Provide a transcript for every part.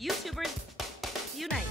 YouTubers unite.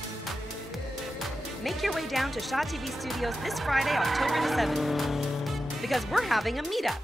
Make your way down to Shaw TV Studios this Friday, October the 7th, because we're having a meetup.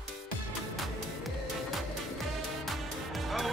Oh,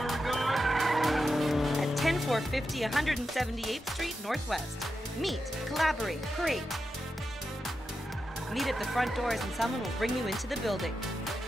we at 10450 178th Street Northwest. Meet, collaborate, create. Meet at the front doors and someone will bring you into the building.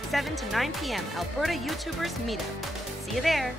7 to 9 p.m. Alberta YouTubers Meetup. See you there.